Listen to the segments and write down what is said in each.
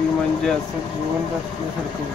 किती म्हणजे असं जीवन असल्यासारखं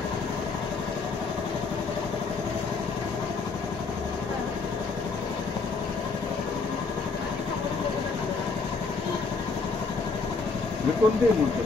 हे कोणते मूर्ती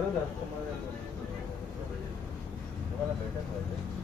बरं तुम्हाला भेटत पाहिजे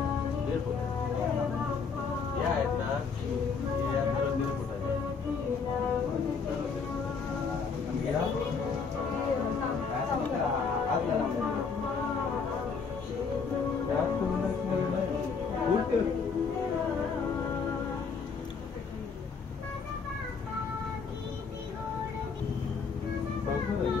Gracias.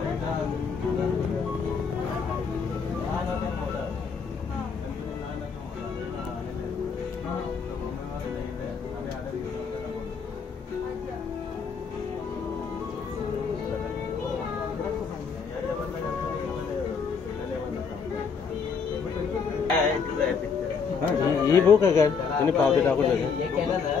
ही बुक आहे काय? तुम्ही पावते टाकून द्या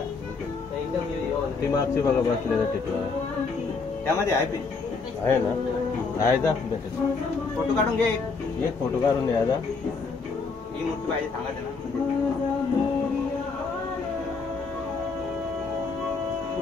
ती मागची बघा बसलेलं तिथं त्यामध्ये आहे आहे ना? आहे जा फोटो काढून घे एक. फोटो काढून द्या जा. ही मूर्ती पाहिजे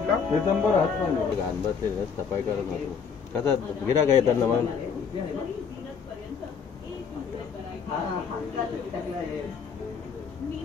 हात घाण बसले सफाई करत नसतो कसा गिराक आहे त्यांना मग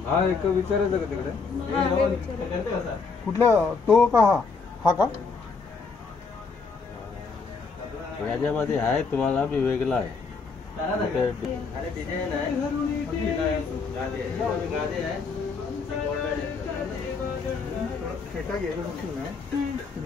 हा एक विचारायचं का तिकडे? कुठला? तो का हा? हा का? याच्यामध्ये आहे तुम्हाला बी वेगळा आहे.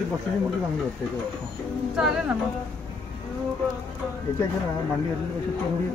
बसलेली मूर्ती चांगली वाटते. चालेल ना मग. याच्या मांडली घातलेली पेक्षा तेवढी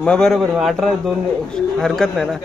मग बरोबर अठरा दोन हरकत नाही ना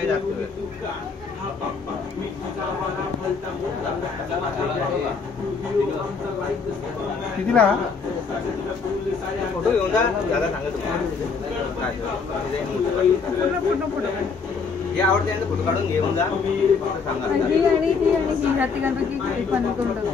कितीला? फोटो घेऊन जा दादा जे आवडते ना फोटो काढून घेऊन जा. सांगा. आणि ही आणि ती आणि ही ह्या तिघांपैकी एक पण करून टाकू.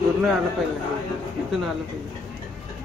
पूर्ण आलं पाहिजे. इथून आलं पाहिजे.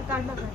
काढलं काय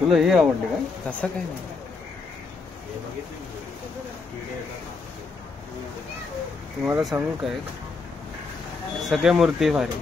तुला हे आवडले का? तसं काही नाही. तुम्हाला सांगू का एक? सगळ्या मूर्ती भारी.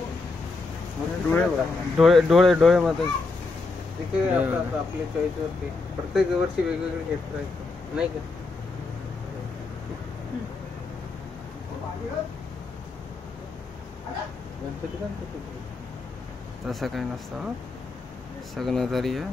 डोळे डोळे डोळे डोळे मध्ये आपल्या चॉईस वरती. प्रत्येक वर्षी वेगवेगळे घेत राहायचं नाही का? तसं काही नसतं सगळं तरी आहे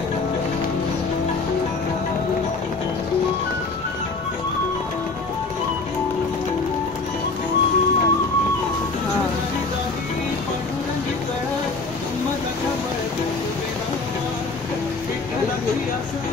Hallelujah.